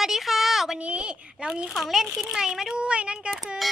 วัสดีค่ะ วันนี้เรามีของเล่นชิ้นใหม่มาด้วยนั่นก็คือ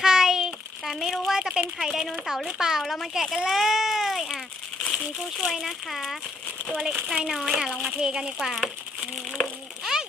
ไข่แต่ไม่รู้ว่าจะเป็นไข่ไดโนเสาร์หรือเปล่า เรามาแกะกันเลยอะมีผู้ช่วยนะคะ ตัวเล็กนายน้อยอะลองมาเทกันดีกว่านี่เอ้ย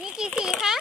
มีกี่สีคะ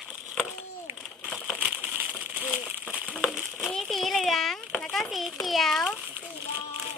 มีสีเหลือง แล้วก็สีเขียว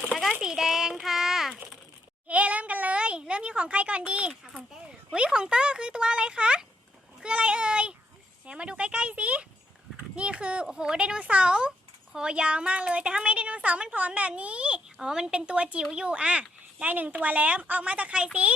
แล้วก็สีแดงค่ะโอเคเริ่มกันเลย เริ่มที่ของใครก่อนดีหุยของเตอร์คือตัวอะไรคะ คืออะไรเอ่ยเดี๋ยวมาดูใกล้ๆสิ นี่คือโอ้โหไดโนเสาร์คอยาวมากเลย แต่ทำไมไดโนเสาร์มันผอมแบบนี้ อ๋อ มันเป็นตัวจิ๋วอยู่อะ ได้หนึ่งตัวแล้ว ออกมาจากใครสิ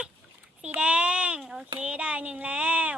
สีแดง โอเค ได้หนึ่งแล้ว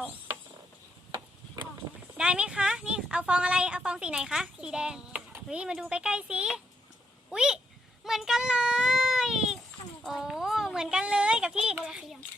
ได้ไหมคะ นี่เอาฟองอะไร เอาฟองสีไหนคะ สีแดง เฮ้ย มาดูใกล้ๆสิ อุ้ยเหมือนกันเลย โอ้ เหมือนกันเลยกับที่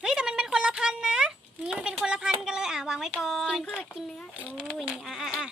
เฮ้ยแต่มันเป็นคนละพันธุ์นะ นี่มันเป็นคนละพันธุ์กันเลยอะ วางไว้ก่อนกินพืชกินเนื้ออุ้ยนี่อะอะอะ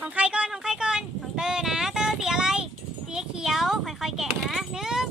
ของใครก่อนของใครก่อนของเตอร์นะ เตอร์สีอะไร สีเขียวค่อยๆแกะนะหนึ่ง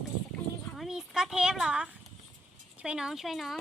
อ๋อมีสกอตเทปเหรอ ช่วยน้องช่วยน้อง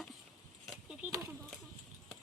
เดี๋ยวพี่ดูของบล็อกให้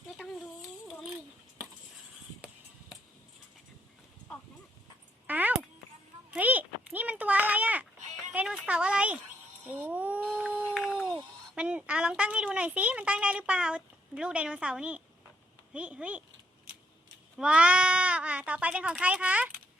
ไม่ต้องดูนี่ออกนะอ้าว เฮ้ย นี่มันตัวอะไรอะไดโนเสาร์อะไร โอ้ มันอะลองตั้งให้ดูหน่อยสิ มันตั้งได้หรือเปล่า ลูกไดโนเสาร์นี่ เฮ้ยเฮ้ยว้าวอะต่อไปเป็นของใครคะ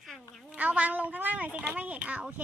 ห่างยังเอาวางลงข้างล่างหน่อยสิคะไม่เห็นอะโอเค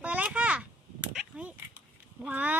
เปิดเลยค่ะเฮ้ยว้า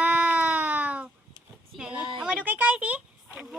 วไหนเอามาดูใกล้ๆสิโอ้โห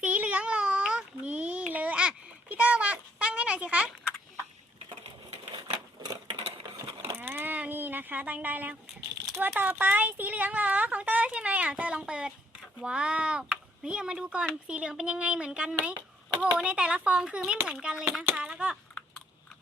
สีเหลืองเหรอ นี่เลยอะพี่เตอร์วางตั้งให้หน่อยสิคะอ้าวนี่นะคะ ตั้งได้แล้ว ตัวต่อไปสีเหลืองเหรอของเตอร์ใช่ไหมอะเตอร์ลองเปิด ว้าวเฮ้ยเอามาดูก่อนสีเหลืองเป็นยังไงเหมือนกันไหมโอ้โห ในแต่ละฟองคือไม่เหมือนกันเลยนะคะ แล้วก็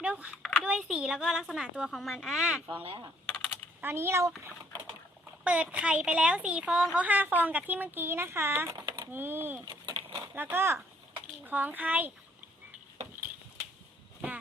ด้วยด้วยสีแล้วก็ลักษณะตัวของมันอะฟองแล้ว ตอนนี้เราเปิดไข่ไปแล้วสี่ฟองเอาห้าฟองกับที่เมื่อกี้นะคะ นี่ แล้วก็ของไข่อะ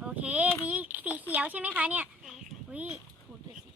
โอเคสีสีเขียวใช่ไหมคะเนี่ยอุ้ยพูดด้วยสิ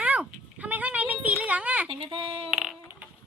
อ้าวทำไมข้างในเป็นสีเหลืองอะเป็นไม่ได้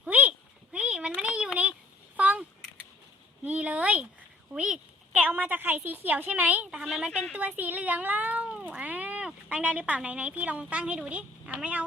เฮ้ยเฮ้ยมันไม่ได้อยู่ในฟอง นี่ เลยอุ้ยแกะออกมาจากไข่สีเขียวใช่ไหม แต่ทำไมมันเป็นตัวสีเหลืองเล่า อ้าว ตั้งได้หรือเปล่าไหนไหนพี่ลองตั้งให้ดูดิเอาไม่เอา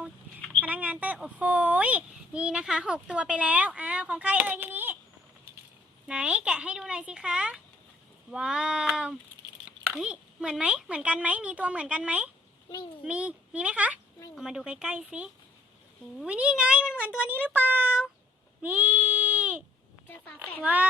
พนักงานเตอร์ โอ้โหยนี่นะคะหกตัวไปแล้ว อ้าว ของใครเอ่ยทีนี้ ไหนแกะให้ดูหน่อยสิคะ ว้าวเฮ้ยเหมือนไหม เหมือนกันไหม มีตัวเหมือนกันไหมไม่มี มี มีไหมคะไม่เอามีมาดูใกล้ๆสิอุ้ยนี่ไง มันเหมือนตัวนี้หรือเปล่า นี่ เจอฝาแฝด ว้า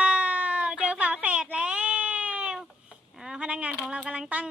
ว เจอฝาแฝดแล้วอ่าพนักงานของเรากำลัง ตั้ง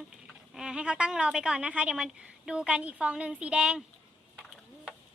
อ่าให้เขาตั้งรอไปก่อนนะคะ เดี๋ยวมาดูกันอีกฟองหนึ่งสีแดง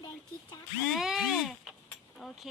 แดงจี๊ดจ๊าดอ่าโอเค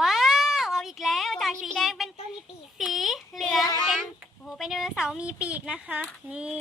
ว้าวเอาอีกแล้วจากสีแดงเป็นตัวมีปีกสีเหลืองเป็นโอ้โหเป็นไดโนเสาร์มีปีกนะคะ นี่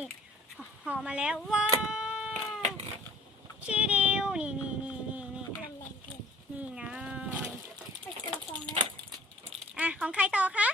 ห่อมาแล้วว้าวชีดิว นี่นี่นี่นี่นี่ ลมแรงเกิน นี่ไง ไปกระฟองแล้ว อะ ของใครต่อคะ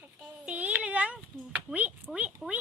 คัตเตอร์ สีเหลือง อุ้ยอุ้ยอุ้ย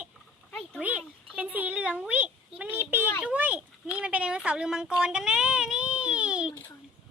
เฮ้ยอุ๊ยเป็นสีเหลืองอุ้ยมันมีปีกด้วยด้วย นี่มันเป็นไดโนเสาร์หรือมังกรกันแน่นี่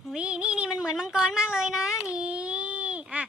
อุ้ยนี่นี่มันเหมือนมังกรมากเลยนะนี่อะ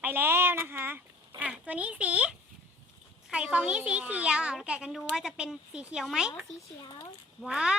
ไปแล้วนะคะอะตัวนี้สี ไข่ฟองนี้สีเขียวอะเราแกะกันดูว่าจะเป็นสีเขียวไหมสีเขียวว้า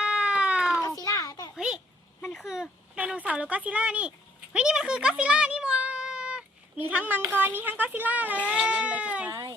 วก็ซิล่าแต่เฮ้ย มันคือไดโนเสาร์หรือก็อดซิลล่านี่ เฮ้ย นี่มันคือก็อดซิลล่านี่หว่ามีทั้งมังกร มีทั้งก็อดซิลล่าเลเล่นใบสุดยท้าย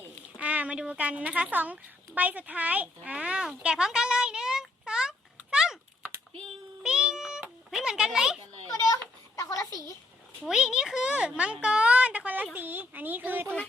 อ่ามาดูกันนะคะสองใบสุดท้ายอ้าวแกะพร้อมกันเลยหนึ่งสองสามปิ้งปิ้งเฮ้ยเหมือนกันไหมกันเลยตัวเดิมแต่คนละสีอุ้ยนี่คือมังกรแต่คนละสี อันนี้คือตัว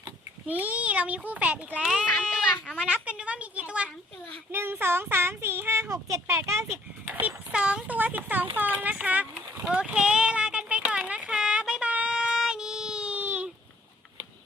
นี่เรามีคู่แฝดอีกแล้วสามตัวเอามานับกันดูว่ามีกี่ตัวสามตัวหนึ่งสองสามสี่ห้าห